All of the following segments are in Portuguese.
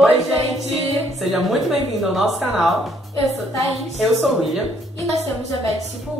Oi, gente! Seja muito bem-vindo ao nosso canal. Eu sou Thaís. Eu sou o William. E nós temos diabetes tipo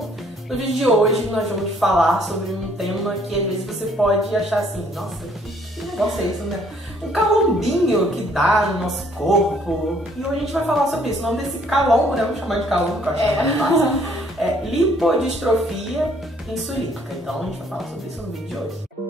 1. No vídeo de hoje, nós vamos falar sobre um tema que às vezes você pode achar assim, nossa, que negócio é isso, né? Um calombinho que dá no nosso corpo. E hoje a gente vai falar sobre isso. O nome desse calombo, né? Vamos chamar de calombo, que eu acho é. mais fácil. É lipodistrofia insulínica. Então a gente vai falar sobre isso no vídeo de hoje.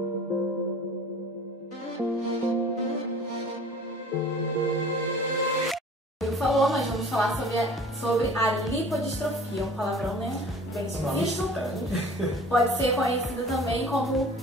Vamos falar sobre a, sobre a lipodistrofia, um palavrão, né? Bem esquisito. Pode ser conhecido também como.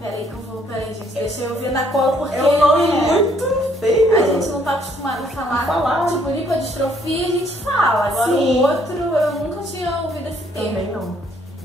Peraí que eu vou. Peraí, gente, deixa eu ver na cola porque. É um nome muito feio. A gente não tá acostumado a falar. falar. Tipo, lipodistrofia a gente fala. Agora Sim. o outro eu nunca tinha ouvido esse termo. Também não.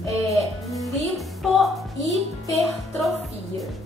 É lipohipertrofia.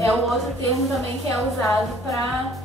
É o outro termo também que é usado para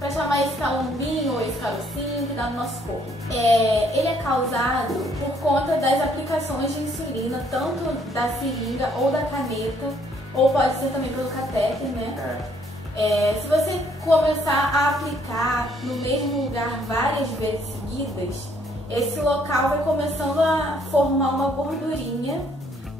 para chamar esse calombinho ou esse carocinho que dá no nosso corpo. É, ele é causado por conta das aplicações de insulina, tanto da seringa ou da caneta, ou pode ser também pelo catéter, né? É. É, se você começar a aplicar no mesmo lugar várias vezes seguidas, esse local vai começando a formar uma gordurinha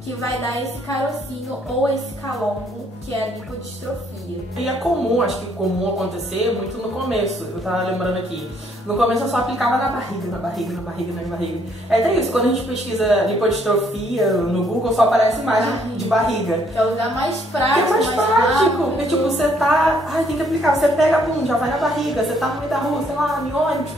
que vai dar esse carocinho ou esse calombo, que é a lipodistrofia. E é comum, acho que comum acontecer muito no começo. Eu tava lembrando aqui. No começo eu só aplicava na barriga, na barriga, na barriga, na barriga. É até isso, quando a gente pesquisa lipodistrofia no Google, só aparece imagem de barriga. Que é o lugar mais prático. Que é mais, mais prático. Porque tipo, você tá. Ai, tem que aplicar. Você pega, pum, já vai na barriga. Você tá no meio da rua, sei lá, em ônibus,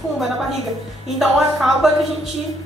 pum, vai na barriga. Então acaba que a gente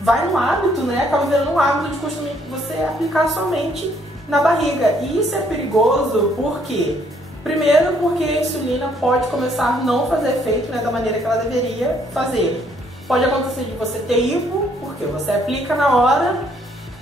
vai no hábito, né? Acaba virando um hábito de costume você aplicar somente na barriga. E isso é perigoso porque, primeiro, porque a insulina pode começar a não fazer efeito né, da maneira que ela deveria fazer. Pode acontecer de você ter hipo, porque você aplica na hora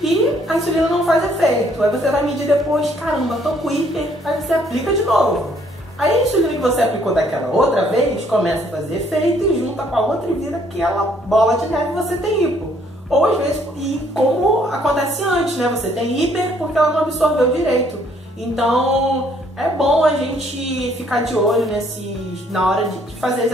e a insulina não faz efeito. Aí você vai medir depois, caramba, tô com hiper, aí você aplica de novo. Aí a insulina que você aplicou daquela outra vez começa a fazer efeito e junta com a outra e vira aquela bola de neve e você tem hipo. Ou às vezes, e como acontece antes, né? Você tem hiper porque ela não absorveu direito. Então, é bom a gente ficar de olho nesses, na hora de, fazer as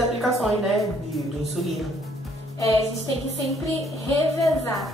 aplicações, né? De, de insulina. É, a gente tem que sempre revezar.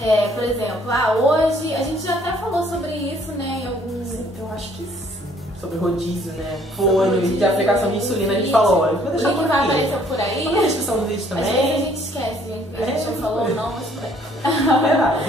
É, por exemplo, ah, hoje a gente já até falou sobre isso, né? Em alguns. Eu acho que sim sobre rodízio, né? Fone de aplicação de insulina, a gente falou, olha, vou deixar por aqui. aparecer por aí. Na descrição do vídeo também. Às vezes a gente esquece, gente. A gente não é. falou não, mas por aí. Verdade.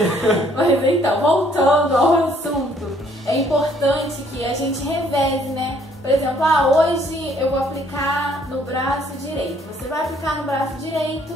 mas então, voltando ao assunto, é importante que a gente reveze, né? Por exemplo, ah, hoje eu vou aplicar no braço direito. Você vai aplicar no braço direito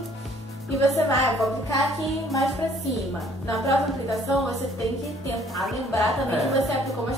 e você vai, vou aplicar aqui mais pra cima. Na próxima aplicação, você tem que tentar lembrar também é. que você aplicou mais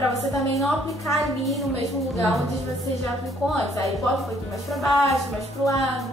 para você também não aplicar ali no mesmo lugar onde você já aplicou antes. Aí bota um pouquinho mais para baixo, mais para o lado.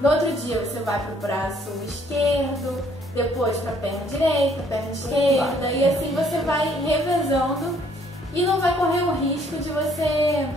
No outro dia você vai para o braço esquerdo, depois para a perna direita, perna esquerda, e assim você vai revezando e não vai correr o risco de você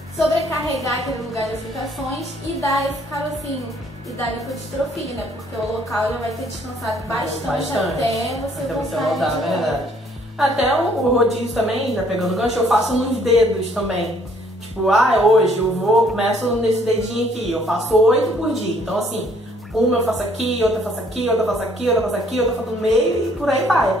sobrecarregar aquele lugar de aplicações e dar esse carocinho e dar lipodistrofia, né? Porque o local já vai ter descansado bastante, bastante. até você até voltar. Você voltar, verdade. Até o rodízio também, já pegando gancho, eu faço nos dedos também. Tipo, ah, hoje eu vou, começo nesse dedinho aqui, eu faço oito por dia. Então, assim, uma eu faço aqui, outra eu faço aqui, outra eu faço aqui, outra eu faço aqui, outra eu faço no meio e por aí vai.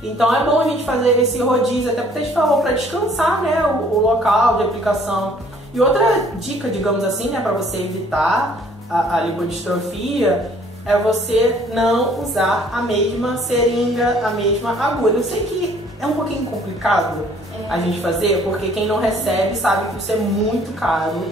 Então é bom a gente fazer esse rodízio, até porque a gente falou para descansar, né, o, o, local de aplicação. E outra dica, digamos assim, né, para você evitar a, a lipodistrofia é você não usar a mesma seringa, a mesma agulha. Eu sei que é um pouquinho complicado é. a gente fazer, porque quem não recebe sabe que isso é muito caro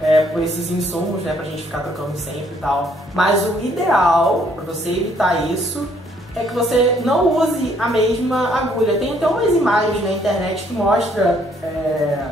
é, por esses insumos, né, pra gente ficar trocando sempre e tal. Mas o ideal, para você evitar isso, é que você não use a mesma agulha. Tem até umas imagens na internet que mostra é,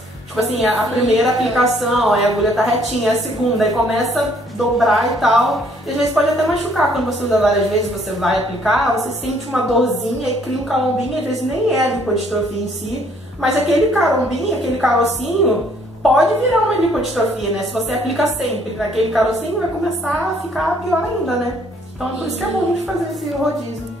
Tipo assim, a, primeira aplicação, aí a agulha tá retinha, a segunda, aí começa a dobrar e tal. E às vezes pode até machucar. Quando você usa várias vezes, você vai aplicar, você sente uma dorzinha e cria um calombinho, às vezes nem é lipodistrofia em si, mas aquele calombinho, aquele carocinho, pode virar uma lipodistrofia, né? Se você aplica sempre naquele carocinho, vai começar a ficar pior ainda, né? Então é por isso que é bom a gente fazer esse rodízio.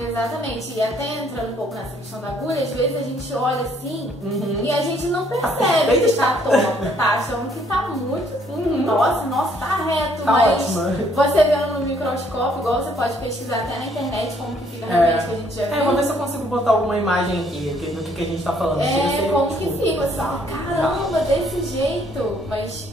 Exatamente, e até entrando um pouco nessa questão da agulha, às vezes a gente olha assim Uhum. e a gente não percebe perfeito. que tá torto, tá achando que tá muito, Uhum. nossa, nossa, tá reto, Tá mas ótima. você vendo no microscópio, igual você pode pesquisar até na internet como que fica realmente, que a gente já É, viu. vou ver se eu consigo botar alguma imagem aqui do que, que a gente tá falando. É, como que tipo, fica, você fala, bizarro. caramba, desse jeito, mas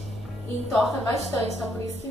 entorta bastante, então por isso que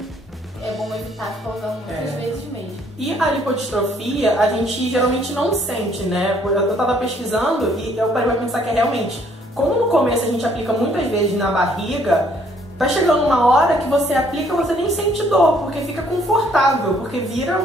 é bom evitar usando muitas É. vezes mesmo. E a lipodistrofia, a gente geralmente não sente, né? Eu eu tava pesquisando e eu parei pra pensar que é realmente, como no começo a gente aplica muitas vezes na barriga, vai chegando uma hora que você aplica você nem sente dor, porque fica confortável, porque vira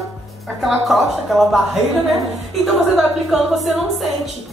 aquela crosta, aquela barreira, né? Então você vai aplicando, você não sente.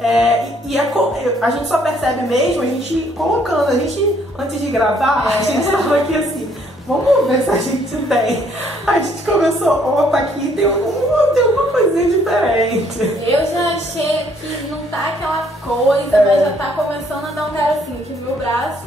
É, e e é co- a gente só percebe mesmo a gente colocando. A gente, antes de gravar, a gente tava aqui assim, vamos ver se a gente tem. A gente começou, opa, aqui tem, um, tem uma coisinha diferente. Eu já achei que não tá aquela coisa, É. mas já tá começando a dar um caracinho aqui no meu braço,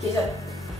que já,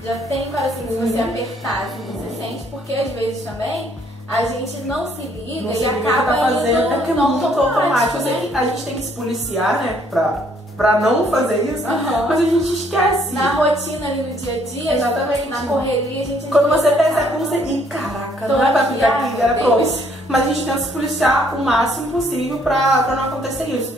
já tem um caracinho se você apertar, assim, você sente, porque às vezes também a gente não se liga Não e que acaba tá fazendo, é porque é automático. Sei né? a gente tem que se policiar, né, pra, pra não fazer isso, Aham. mas a gente esquece. Na rotina ali no dia a dia, Exatamente. na correria, a gente Quando você percebe, como você. Ih, caraca, Tô não é pra ficar ah, aqui, era Deus. pronto. Mas a gente tenta se policiar o máximo possível pra, pra não acontecer isso.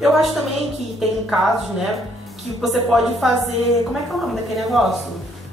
Eu acho também que tem casos, né, que você pode fazer. Como é que é o nome daquele negócio?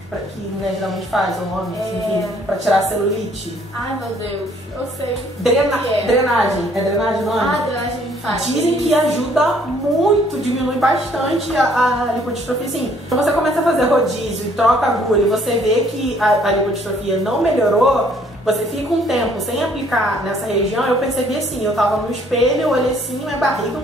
Pra, que mulher geralmente faz, o nome, É. enfim, pra tirar celulite. Ai meu Deus, eu sei. Drena é. Drenagem. É drenagem o nome? Ah, drenagem linfática. Dizem que ajuda muito, diminui bastante a, a lipodistrofia. Sim, quando você começa a fazer rodízio e troca agulha e você vê que a, a lipodistrofia não melhorou, você fica um tempo sem aplicar nessa região. Eu percebi assim, eu tava no espelho, eu olhei assim, minha barriga, um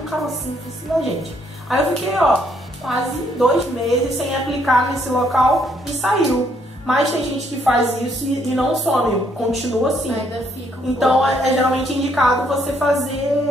carocinho, falei assim, ó, gente. Aí eu fiquei, ó, quase dois meses sem aplicar nesse local e saiu. Mas tem gente que faz isso e, e não some, continua assim. Ainda fica um Então é, é geralmente indicado você fazer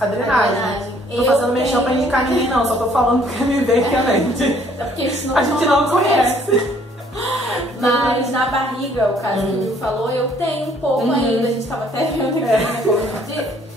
a drenagem. drenagem. Tô fazendo mexão pra indicar ninguém não, só tô falando porque me veio aqui a mente. É porque não, A gente não conhece. Mas na barriga, o caso que o falou, eu tenho um pouco Uhum. ainda. A gente tava até vendo aqui, É. né, eu disse.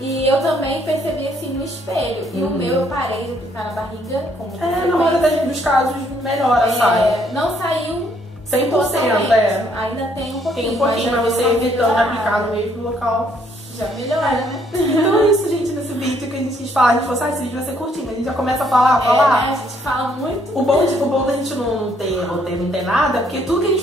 E eu também percebi assim no espelho. E o Uhum. meu eu parei de aplicar na barriga com É, na maioria dos casos melhora, sabe? É, não saiu 100%, totalmente. é. Ainda tem um pouquinho. Tem um pouquinho, já mas você evitando aplicar no mesmo local. Já melhora, né? Então é isso, gente, nesse vídeo que a gente quis falar. A gente falou assim, ah, esse vídeo vai ser curtinho. A gente já começa a falar, a É, falar. né? A gente fala muito. O bom, de, o bom da gente não ter roteiro, não ter nada, é porque tudo que a gente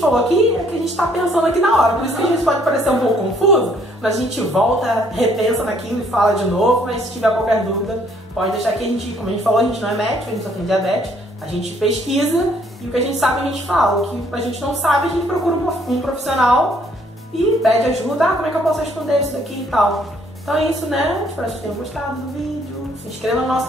falou aqui é que a gente tá pensando aqui na hora. Por isso que a gente pode parecer um pouco confuso, mas a gente volta, repensa naquilo e fala de novo. Mas se tiver qualquer dúvida, pode deixar que a gente, como a gente falou, a gente não é médico, a gente só tem diabetes. A gente pesquisa e o que a gente sabe a gente fala. O que a gente não sabe, a gente procura um um profissional e pede ajuda. Ah, como é que eu posso responder isso daqui e tal. Então é isso, né? Espero que vocês tenham gostado do vídeo. Se inscreva no nosso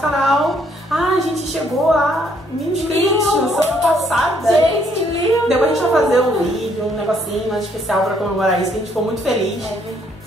canal. Ah, a gente chegou a mil inscritos semana passada. Gente, que lindo! Depois a gente vai fazer um vídeo, um negocinho mais especial pra comemorar isso, que a gente ficou muito feliz. É.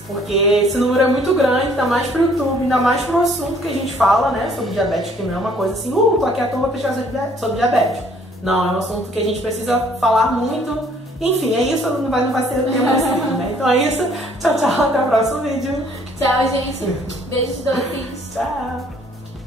Porque esse número é muito grande, ainda mais pro YouTube, ainda mais pro assunto que a gente fala, né? Sobre diabetes, que não é uma coisa assim, uh, tô aqui à toa pesquisar sobre dia- sobre diabetes. Não, é um assunto que a gente precisa falar muito. Enfim, é isso, não vai, não vai ser o tempo assim, né? Então é isso. Tchau, tchau, até o próximo vídeo. Tchau, gente. Beijos doces. Tchau.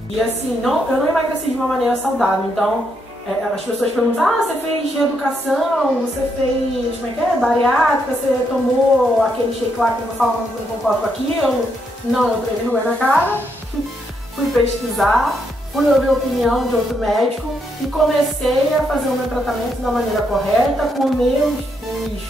E assim, não, eu não emagreci de uma maneira saudável, então é, as pessoas perguntam, ah, você fez educação, você fez, como é que é, bariátrica, você tomou aquele shake lá que eu não falo, não concordo com aquilo. Não, eu tomei vergonha na cara, fui pesquisar, fui ouvir a opinião de outro médico e comecei a fazer o meu tratamento da maneira correta, comer os, os,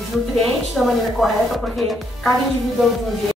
os nutrientes da maneira correta, porque cada indivíduo é de um jeito.